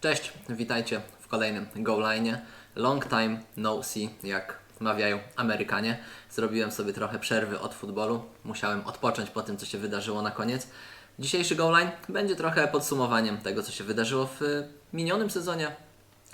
Cześć, witajcie w kolejnym Go Line. Long time no see, jak mawiają Amerykanie. Zrobiłem sobie trochę przerwy od futbolu. Musiałem odpocząć po tym, co się wydarzyło na koniec. Dzisiejszy Go Line będzie trochę podsumowaniem tego, co się wydarzyło w minionym sezonie,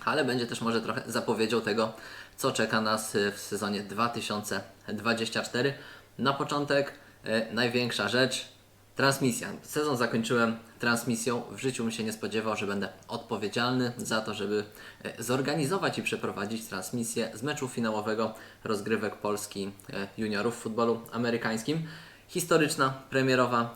ale będzie też może trochę zapowiedzią tego, co czeka nas w sezonie 2024. Na początek y, największa rzecz, transmisja. Sezon zakończyłem transmisją. W życiu bym się nie spodziewał, że będę odpowiedzialny za to, żeby e, zorganizować i przeprowadzić transmisję z meczu finałowego rozgrywek Polski e, juniorów w futbolu amerykańskim. Historyczna, premierowa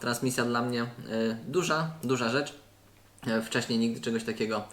transmisja dla mnie. e, Duża, duża rzecz. Wcześniej nigdy czegoś takiego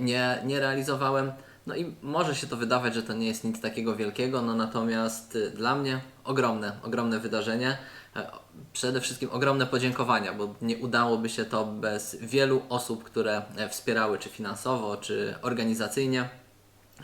nie, nie realizowałem. No i może się to wydawać, że to nie jest nic takiego wielkiego, no natomiast e, dla mnie ogromne, ogromne wydarzenie. E, Przede wszystkim ogromne podziękowania, bo nie udałoby się to bez wielu osób, które e, wspierały czy finansowo, czy organizacyjnie.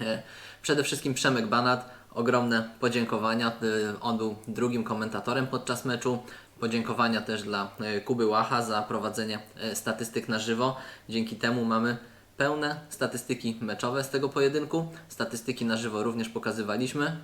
E, Przede wszystkim Przemek Banat, ogromne podziękowania. E, On był drugim komentatorem podczas meczu. Podziękowania też dla Kuby Łacha za prowadzenie statystyk na żywo. Dzięki temu mamy pełne statystyki meczowe z tego pojedynku. Statystyki na żywo również pokazywaliśmy.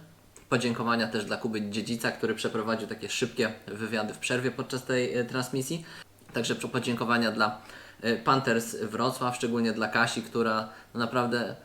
Podziękowania też dla Kuby Dziedzica, który przeprowadził takie szybkie wywiady w przerwie podczas tej e, transmisji. Także podziękowania dla e, Panthers Wrocław, szczególnie dla Kasi, która no naprawdę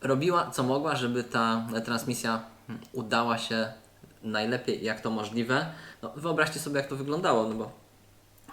robiła co mogła, żeby ta e, transmisja mm, udała się najlepiej jak to możliwe. No, wyobraźcie sobie jak to wyglądało, no bo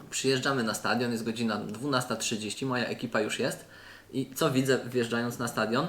przyjeżdżamy na stadion, jest godzina 12.30, moja ekipa już jest i co widzę wjeżdżając na stadion?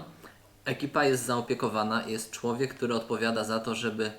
Ekipa jest zaopiekowana, jest człowiek, który odpowiada za to, żeby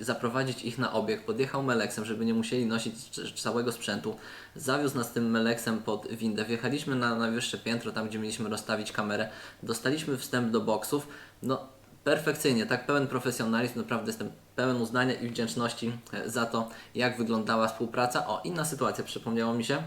zaprowadzić ich na obieg. Podjechał Meleksem, żeby nie musieli nosić całego sprzętu. Zawiózł nas tym Meleksem pod windę. Wjechaliśmy na najwyższe piętro, tam gdzie mieliśmy rozstawić kamerę. Dostaliśmy wstęp do boksów. No, perfekcyjnie, tak pełen profesjonalizm. Naprawdę jestem pełen uznania i wdzięczności e, za to, jak wyglądała współpraca. O, inna sytuacja przypomniało mi się.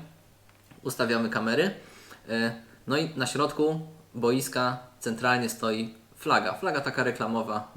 Ustawiamy kamery. No i na środku boiska centralnie stoi flaga. Flaga taka reklamowa,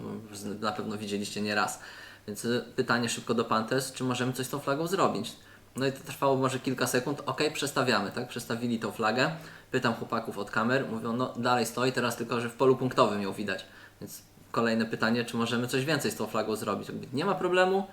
na pewno widzieliście nie raz. Więc y, pytanie szybko do Pantes, czy możemy coś z tą flagą zrobić? No i to trwało może kilka sekund. Ok, przestawiamy, tak? Przestawili tą flagę. Pytam chłopaków od kamer, mówią, no dalej stoi, teraz tylko, że w polu punktowym ją widać. Więc kolejne pytanie, czy możemy coś więcej z tą flagą zrobić? Nie ma problemu,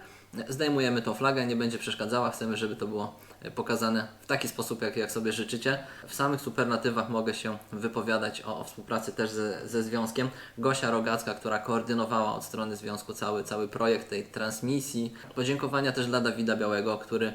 zdejmujemy tą flagę, nie będzie przeszkadzała, chcemy, żeby to było e, pokazane w taki sposób, jak, jak sobie życzycie. W samych supernatywach mogę się wypowiadać o, o współpracy też ze, ze związkiem. Gosia Rogacka, która koordynowała od strony związku cały, cały projekt tej transmisji. Podziękowania też dla Dawida Białego, który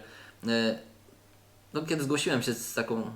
e, no, kiedy zgłosiłem się z taką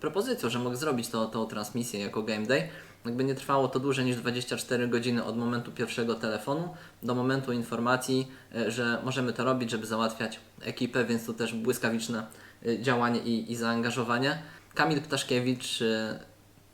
propozycją, że mogę zrobić to, tą transmisję jako game day, jakby nie trwało to dłużej niż 24 godziny od momentu pierwszego telefonu do momentu informacji, e, że możemy to robić, żeby załatwiać ekipę, więc tu też błyskawiczne e, działanie i, i zaangażowanie. Kamil Ptaszkiewicz, e,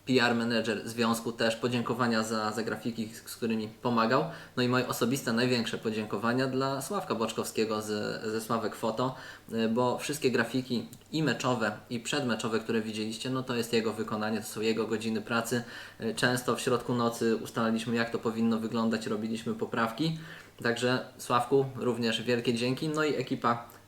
PR manager związku, też podziękowania za, za grafiki, z, z którymi pomagał. No i moje osobiste największe podziękowania dla Sławka Boczkowskiego ze, ze Sławek Foto, y, bo wszystkie grafiki i meczowe, i przedmeczowe, które widzieliście, no to jest jego wykonanie, to są jego godziny pracy. Y, Często w środku nocy ustalaliśmy, jak to powinno wyglądać, robiliśmy poprawki. Także Sławku również wielkie dzięki. No i ekipa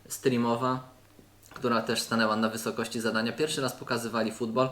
streamowa, która też stanęła na wysokości zadania. Pierwszy raz pokazywali futbol.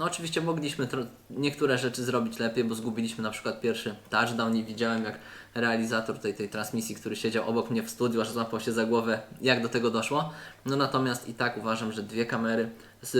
No oczywiście mogliśmy niektóre rzeczy zrobić lepiej, bo zgubiliśmy na przykład pierwszy touchdown i widziałem jak realizator tej, tej transmisji, który siedział obok mnie w studiu, aż złapał się za głowę, jak do tego doszło. No natomiast i tak uważam, że dwie kamery z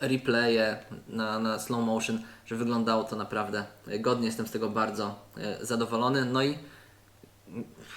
replaye na, na slow motion, że wyglądało to naprawdę e, godnie. Jestem z tego bardzo e, zadowolony. No i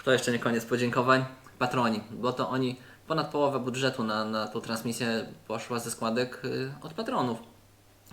to jeszcze nie koniec podziękowań. Patroni, bo to oni, ponad połowa budżetu na, na tą transmisję poszła ze składek y, od patronów.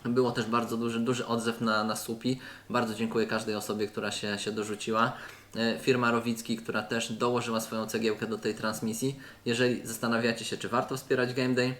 Było też bardzo duży, duży odzew na, na SUPI. Bardzo dziękuję każdej osobie, która się, się dorzuciła. E, Firma Rowicki, która też dołożyła swoją cegiełkę do tej transmisji. Jeżeli zastanawiacie się, czy warto wspierać Game Day,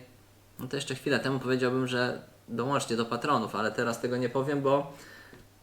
no to jeszcze chwilę temu powiedziałbym, że dołączcie do patronów, ale teraz tego nie powiem, bo,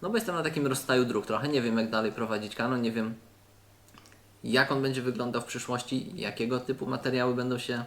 no bo jestem na takim rozstaju dróg trochę. Nie wiem, jak dalej prowadzić kanał, nie wiem, jak on będzie wyglądał w przyszłości, jakiego typu materiały będą się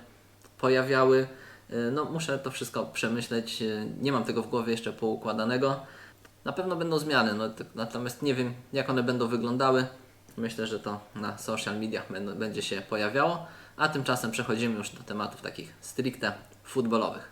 pojawiały. Y, No, muszę to wszystko przemyśleć. y, Nie mam tego w głowie jeszcze poukładanego. Na pewno będą zmiany, no, natomiast nie wiem, jak one będą wyglądały. Myślę, że to na social mediach będzie się pojawiało. A tymczasem przechodzimy już do tematów takich stricte futbolowych.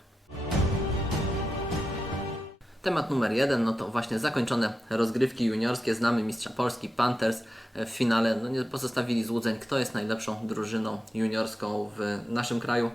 Temat numer jeden, no to właśnie zakończone rozgrywki juniorskie. Znamy mistrza Polski, Panthers w finale. No nie pozostawili złudzeń, kto jest najlepszą drużyną juniorską w naszym kraju.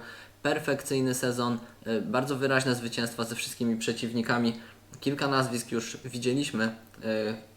Perfekcyjny sezon, y, bardzo wyraźne zwycięstwa ze wszystkimi przeciwnikami. Kilka nazwisk już widzieliśmy, y,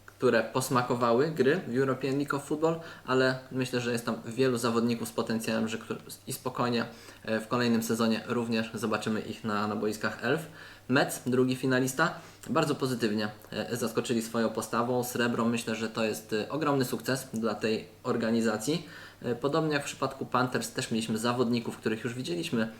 które posmakowały gry w European League of Football, ale myślę, że jest tam wielu zawodników z potencjałem, że i spokojnie y, w kolejnym sezonie również zobaczymy ich na, na boiskach Elf. Metz, drugi finalista, bardzo pozytywnie e, zaskoczyli swoją postawą. Srebro myślę, że to jest e, ogromny sukces dla tej organizacji. E, Podobnie jak w przypadku Panthers też mieliśmy zawodników, których już widzieliśmy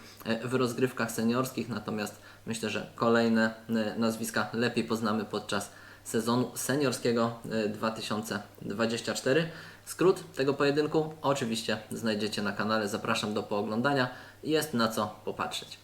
w rozgrywkach seniorskich, natomiast myślę, że kolejne nazwiska lepiej poznamy podczas sezonu seniorskiego e, 2024. Skrót tego pojedynku oczywiście znajdziecie na kanale, zapraszam do pooglądania. Jest na co popatrzeć.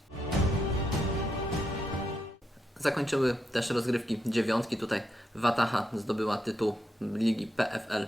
Zakończyły też rozgrywki dziewiątki. Tutaj Wataha zdobyła tytuł ligi PFL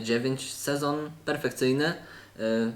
9. Sezon perfekcyjny. Y,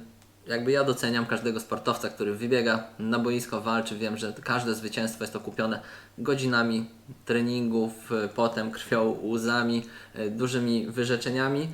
Jakby ja doceniam każdego sportowca, który wybiega na boisko, walczy. Wiem, że każde zwycięstwo jest okupione godzinami treningów, potem krwią, łzami, y, dużymi wyrzeczeniami.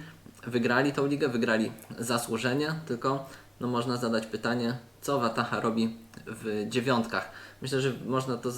Wygrali tą ligę, wygrali zasłużenie, tylko no można zadać pytanie, co Wataha robi w dziewiątkach. Myślę, że można to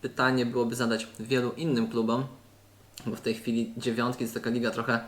pytanie byłoby zadać wielu innym klubom, bo w tej chwili dziewiątki jest taka liga trochę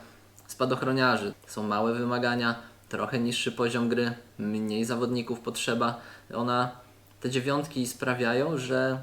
spadochroniarzy. Są małe wymagania, trochę niższy poziom gry, mniej zawodników potrzeba. Ona, te dziewiątki sprawiają, że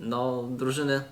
no, drużyny,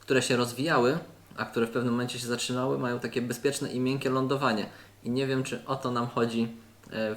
które się rozwijały, a które w pewnym momencie się zatrzymały, mają takie bezpieczne i miękkie lądowanie. I nie wiem, czy o to nam chodzi e,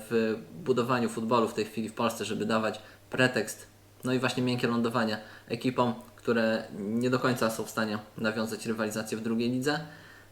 w budowaniu futbolu w tej chwili w Polsce, żeby dawać pretekst, no i właśnie miękkie lądowanie ekipom, które nie do końca są w stanie nawiązać rywalizację w drugiej lidze.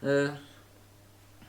E,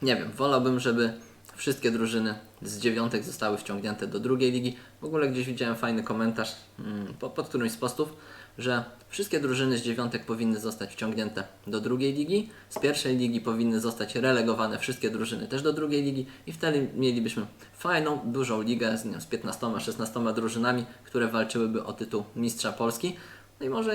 nie wiem, wolałbym, żeby wszystkie drużyny z dziewiątek zostały wciągnięte do drugiej ligi. W ogóle gdzieś widziałem fajny komentarz mm, pod, którymś z postów, że wszystkie drużyny z dziewiątek powinny zostać wciągnięte do drugiej ligi, z pierwszej ligi powinny zostać relegowane wszystkie drużyny też do drugiej ligi i wtedy mielibyśmy fajną, dużą ligę z, z 15-16 drużynami, które walczyłyby o tytuł mistrza Polski. No i może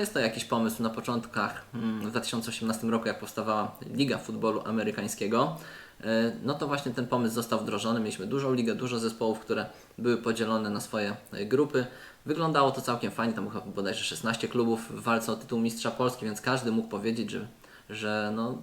jest to jakiś pomysł na początkach mm, w 2018 roku, jak powstawała Liga Futbolu Amerykańskiego. E, No to właśnie ten pomysł został wdrożony. Mieliśmy dużą ligę, dużo zespołów, które były podzielone na swoje e, grupy. Wyglądało to całkiem fajnie, tam chyba bodajże 16 klubów w walce o tytuł mistrza Polski, więc każdy mógł powiedzieć, że, że no,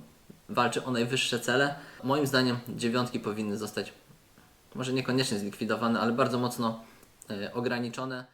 walczy o najwyższe cele. Moim zdaniem dziewiątki powinny zostać może niekoniecznie zlikwidowane, ale bardzo mocno e, ograniczone.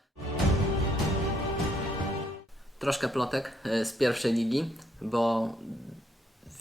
Troszkę plotek e, z pierwszej ligi, bo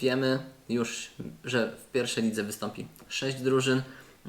wiemy już, że w pierwszej lidze wystąpi 6 drużyn.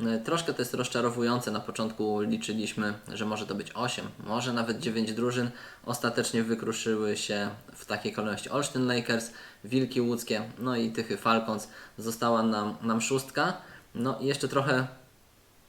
E, Troszkę to jest rozczarowujące. Na początku liczyliśmy, że może to być 8, może nawet 9 drużyn. Ostatecznie wykruszyły się w takiej kolejności Olsztyn Lakers, Wilki Łódzkie, no i Tychy Falcons. Została nam, nam szóstka. No i jeszcze trochę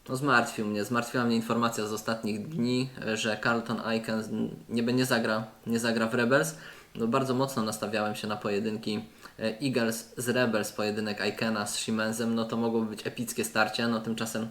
no zmartwił mnie, zmartwiła mnie informacja z ostatnich dni, że Carlton Aikens nie, nie, zagra, nie zagra w Rebels. No bardzo mocno nastawiałem się na pojedynki e, Eagles z Rebels, pojedynek Aikena z Siemensem, no to mogłoby być epickie starcie, no tymczasem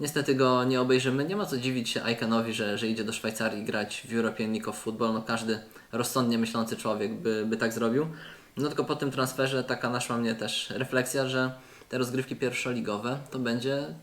niestety go nie obejrzymy. Nie ma co dziwić się Aikenowi, że, że idzie do Szwajcarii grać w European League of Football, no każdy rozsądnie myślący człowiek by, by tak zrobił. No tylko po tym transferze taka naszła mnie też refleksja, że te rozgrywki pierwszoligowe to będzie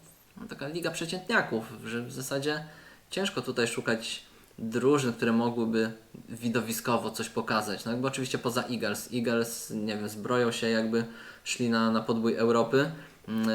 taka liga przeciętniaków, że w zasadzie ciężko tutaj szukać drużyn, które mogłyby widowiskowo coś pokazać. No jakby oczywiście poza Eagles. Eagles, nie wiem, zbroją się jakby szli na, na podbój Europy. Mm,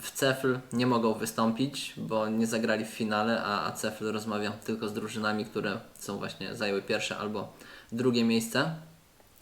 W CEFL nie mogą wystąpić, bo nie zagrali w finale, a, a CEFL rozmawia tylko z drużynami, które są właśnie zajęły pierwsze albo drugie miejsce.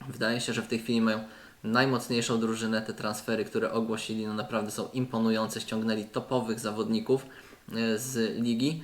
Wydaje się, że w tej chwili mają najmocniejszą drużynę. Te transfery, które ogłosili, no naprawdę są imponujące. Ściągnęli topowych zawodników e, z ligi.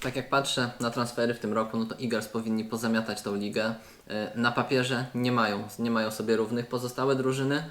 Tak jak patrzę na transfery w tym roku, no to Eagles powinni pozamiatać tą ligę. E, Na papierze nie mają, nie mają sobie równych pozostałe drużyny.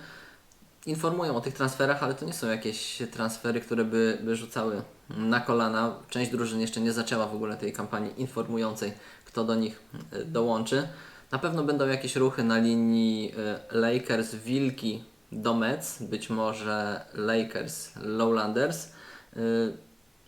Informują o tych transferach, ale to nie są jakieś transfery, które by, by rzucały na kolana. Część drużyn jeszcze nie zaczęła w ogóle tej kampanii informującej, kto do nich e, dołączy. Na pewno będą jakieś ruchy na linii e, Lakers, Wilki do Mets, być może Lakers, Lowlanders. E,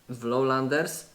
W Lowlanders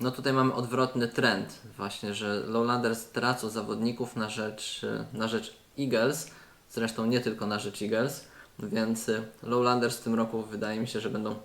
no tutaj mamy odwrotny trend właśnie, że Lowlanders tracą zawodników na rzecz, e, na rzecz Eagles. zresztą nie tylko na rzecz Eagles, więc y, Lowlanders w tym roku wydaje mi się, że będą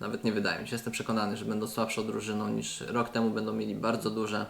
nawet nie wydaje mi się, jestem przekonany, że będą słabszą drużyną niż rok temu, będą mieli bardzo duże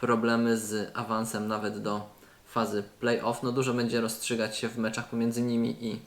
problemy z awansem nawet do fazy playoff. No dużo będzie rozstrzygać się w meczach pomiędzy nimi i,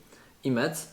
i Mets.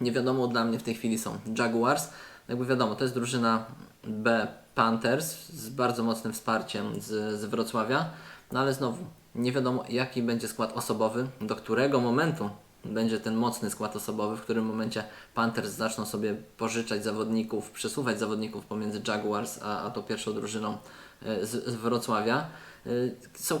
Nie wiadomo dla mnie w tej chwili są Jaguars. Jakby wiadomo, to jest drużyna B Panthers z bardzo mocnym wsparciem z, z Wrocławia. No ale znowu, nie wiadomo jaki będzie skład osobowy, do którego momentu będzie ten mocny skład osobowy, w którym momencie Panthers zaczną sobie pożyczać zawodników, przesuwać zawodników pomiędzy Jaguars a, a tą pierwszą drużyną z, z Wrocławia. E, Są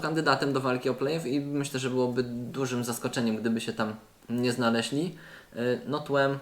kandydatem do walki o playoff i myślę, że byłoby dużym zaskoczeniem, gdyby się tam nie znaleźli. E, No tłem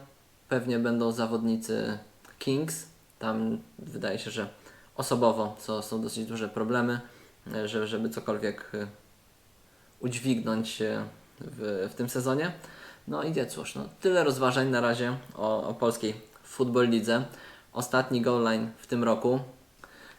pewnie będą zawodnicy Kings. Tam wydaje się, że osobowo co są dosyć duże problemy, e, że, żeby cokolwiek e, udźwignąć e, w, w tym sezonie. No i nie cóż, no, tyle rozważań na razie o, o polskiej Football Lidze. Ostatni goal line w tym roku.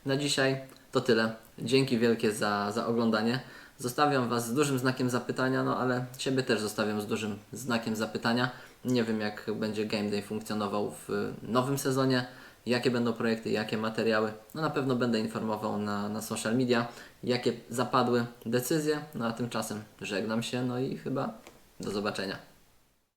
Na dzisiaj to tyle. Dzięki wielkie za, za oglądanie. Zostawiam Was z dużym znakiem zapytania, no ale Ciebie też zostawiam z dużym znakiem zapytania. Nie wiem, jak będzie Game Day funkcjonował w nowym sezonie, jakie będą projekty, jakie materiały. No na pewno będę informował na, na social media, jakie zapadły decyzje. No a tymczasem żegnam się, no i chyba do zobaczenia.